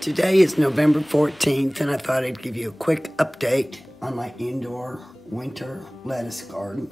Today is November 14th, and I thought I'd give you a quick update on my indoor winter lettuce garden.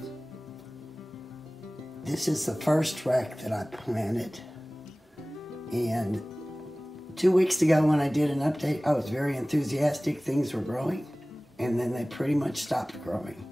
This is the first rack that I planted, and two weeks ago when I did an update, I was very enthusiastic. Things were growing, and then they pretty much stopped growing.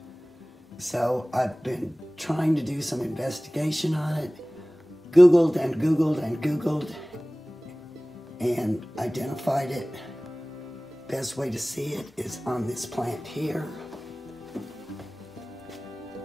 So I've been trying to do some investigation on it, Googled and Googled and Googled, and identified it. Best way to see it is on this plant here.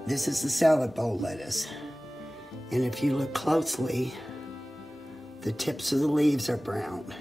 This is the salad bowl lettuce. And if you look closely, the tips of the leaves are brown.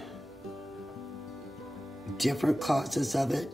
Different causes of it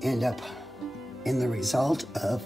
end up in the result of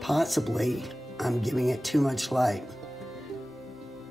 possibly I'm giving it too much light.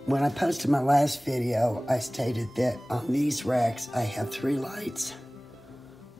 When I posted my last video, I stated that on these racks, I have three lights.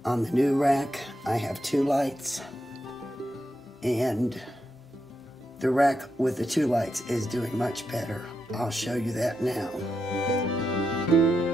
On the new rack, I have two lights. And the rack with the two lights is doing much better. I'll show you that now.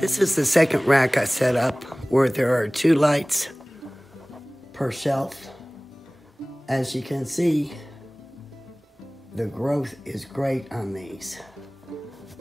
This is the second rack I set up where there are two lights per shelf. As you can see, the growth is great on these.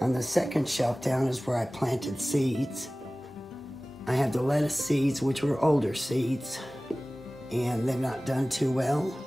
On the second shelf down is where I planted seeds. I have the lettuce seeds, which were older seeds, and they've not done too well.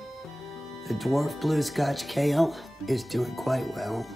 The dwarf blue scotch kale is doing quite well.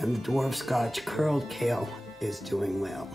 And the dwarf scotch curled kale is doing well.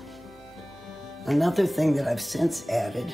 Another thing that I've since added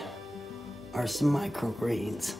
are some microgreens.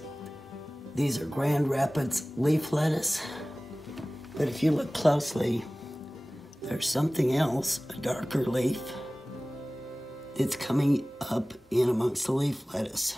These are Grand Rapids leaf lettuce, but if you look closely, there's something else, a darker leaf, that's coming up in amongst the leaf lettuce.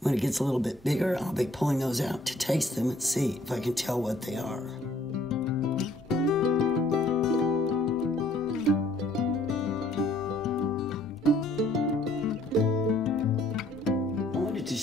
When it gets a little bit bigger, I'll be pulling those out to taste them and see if I can tell what they are.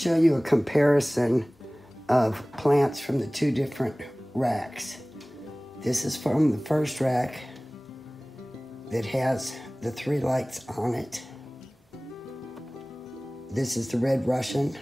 Show you a comparison of plants from the two different racks. This is from the first rack that has the three lights on it. This is the red Russian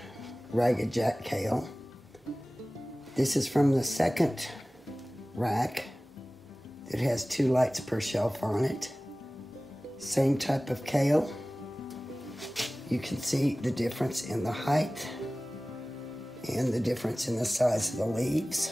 ragged jack kale. This is from the second rack that has two lights per shelf on it. Same type of kale. You can see the difference in the height and the difference in the size of the leaves.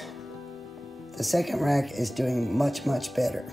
The second rack is doing much, much better.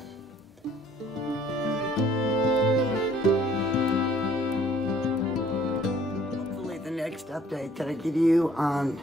Hopefully the next update that I give you on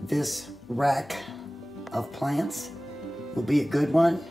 this rack of plants will be a good one.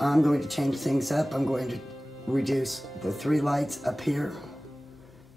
I'm going to change things up. I'm going to reduce the three lights up here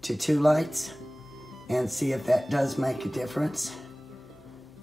to two lights and see if that does make a difference.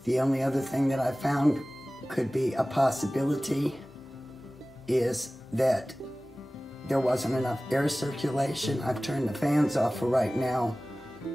The only other thing that I found could be a possibility is that there wasn't enough air circulation. I've turned the fans off for right now,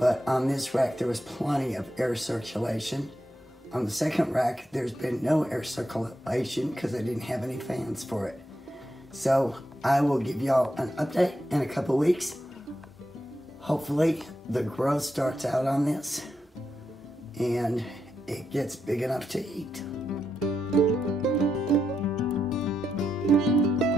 but on this rack there was plenty of air circulation. On the second rack, there's been no air circulation because I didn't have any fans for it. So I will give y'all an update in a couple weeks hopefully the growth starts out on this and it gets big enough to eat.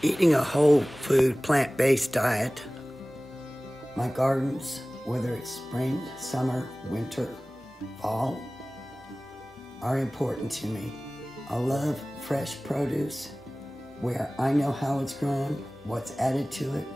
Eating a whole food, plant-based diet, my gardens, whether it's spring, summer, winter, fall, are important to me. I love fresh produce where I know how it's grown, what's added to it,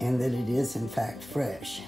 and that it is in fact fresh.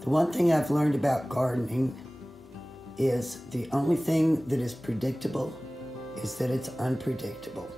The one thing I've learned about gardening is the only thing that is predictable is that it's unpredictable.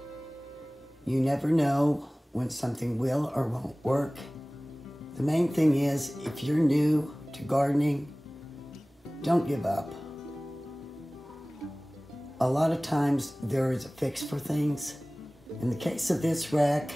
You never know when something will or won't work. The main thing is if you're new to gardening, don't give up. A lot of times there is a fix for things. In the case of this rack,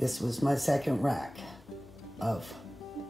this was my second rack of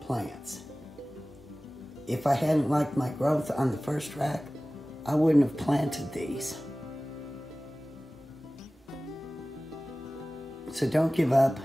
plants. If I hadn't liked my growth on the first rack, I wouldn't have planted these. So don't give up.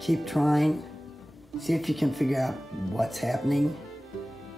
Keep trying. See if you can figure out what's happening.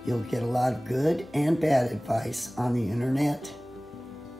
You'll get a lot of good and bad advice on the internet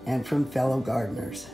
and from fellow gardeners.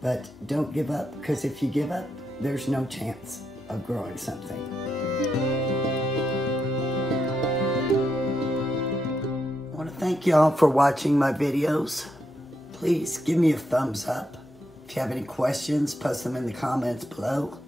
But don't give up, because if you give up, there's no chance of growing something. I want to thank y'all for watching my videos. Please give me a thumbs up. If you have any questions, post them in the comments below.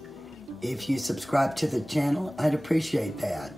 If you subscribe to the channel, I'd appreciate that.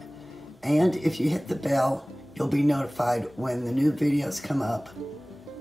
And if you hit the bell, you'll be notified when the new videos come up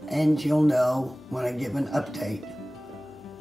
and you'll know when I give an update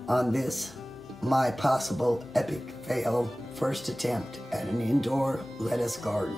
on this, my possible epic fail first attempt at an indoor lettuce garden.